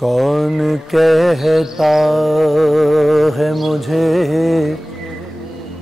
कौन कहता है मुझे?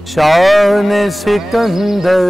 शान सिकंदर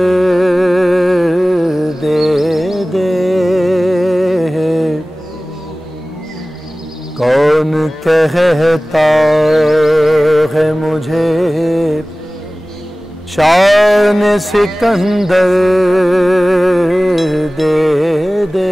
दे दे कौन कहता शान सिकंदर दे दे।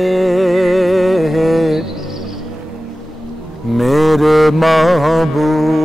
मेरे महबूद,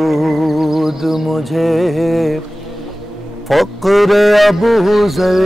मुझे फक्र अबू जर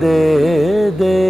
दे दे।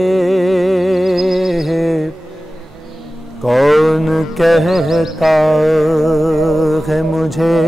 कौन कहता है मुझे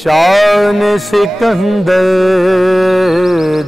शान सिकंदर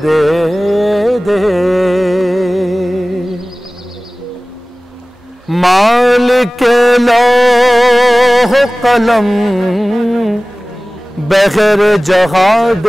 दे दे। मालिक लौह कलम बगैर जहाद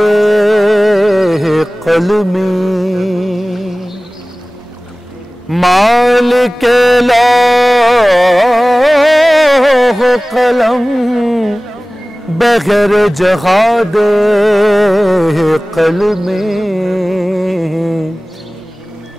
कलमी। मालिक लौह कलम बगैर जहाद कलमी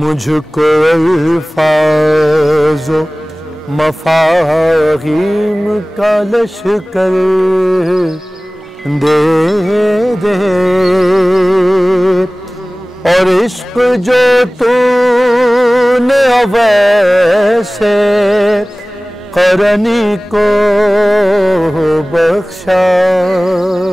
मुझको अल्फाजो मफाहिम का लश्कर दे दे। और इश्क जो तूने अवैसे करनी को बख्शा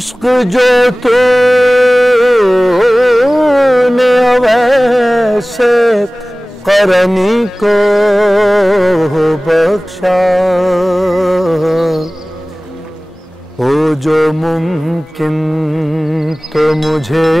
इश्क जो तूने अवैसे करनी को बख्शा। हो जो मुमकिन तो मुझे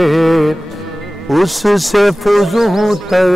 उससे फजू तर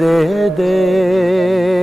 दे दे।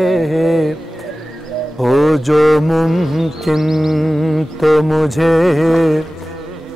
जो मुमकिन तो मुझे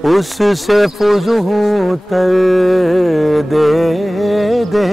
उससे फजू तर दे दे।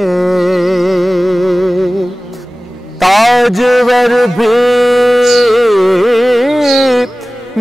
ताजवर भी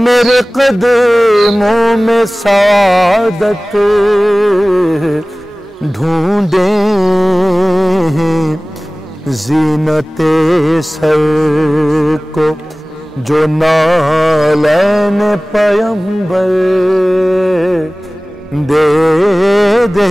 मेरे कदमों में सादत ढूंढे जीनते सर को जो नालन पयंबर दे दे।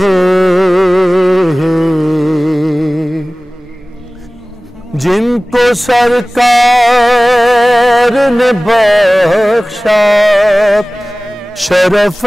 जिनको सरकार ने बख्शा शरफ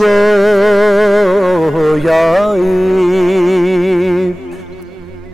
गोयाई।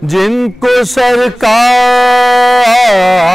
जिनको सरकार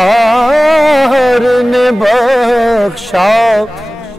बख्शा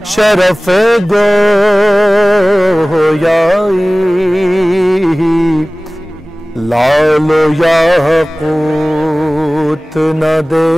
शरफ गोयाई लालो याकूत न दे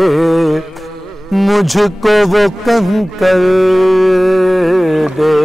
मुझको वो कंकर दे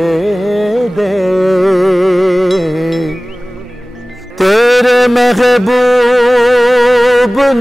दे। तेरे महबूब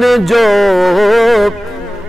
ने जो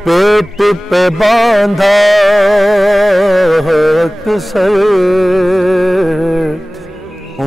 पेट पे बांधा अक्सर।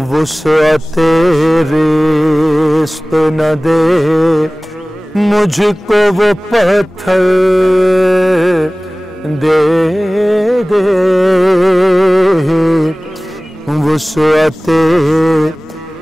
वुसअते रिश्त न दे, मुझको वो पत्थर दे दे। वुसअते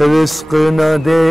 रिस्क न दे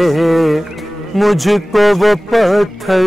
मुझको वो पत्थर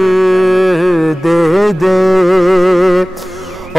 दे दे।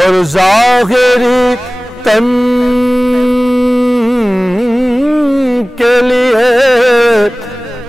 और जाहिरी तन के लिए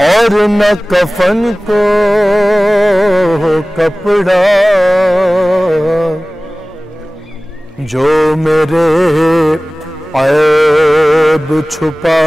और न कफन को कपड़ा। जो मेरे ऐब छुपा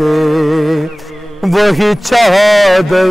दे वही चादर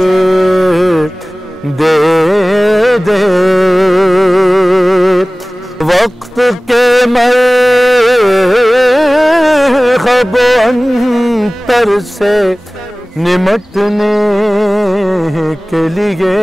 दे दे। वक्त के मे खब अंतर से निमटने के लिए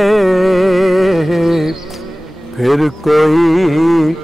फिर कोई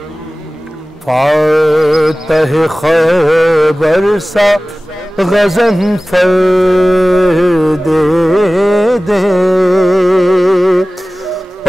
फातह खबर सा गजन फर दे दे।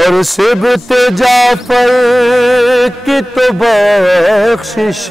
और सिबत जाफ़र की तो बख्शिश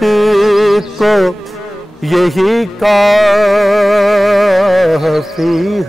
को यही काफ़ी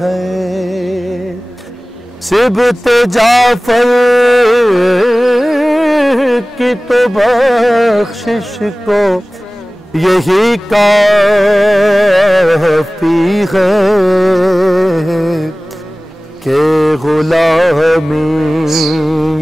है। सिबत जाफ़र की तो बख्शिश को यही काफ़ी है।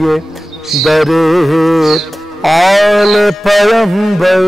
ये दरे आल पैम्बर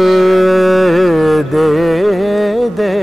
दे दे।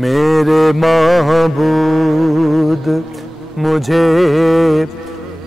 मेरे महबूद मुझे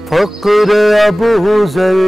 फक्र अबू जर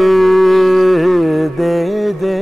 दे दे।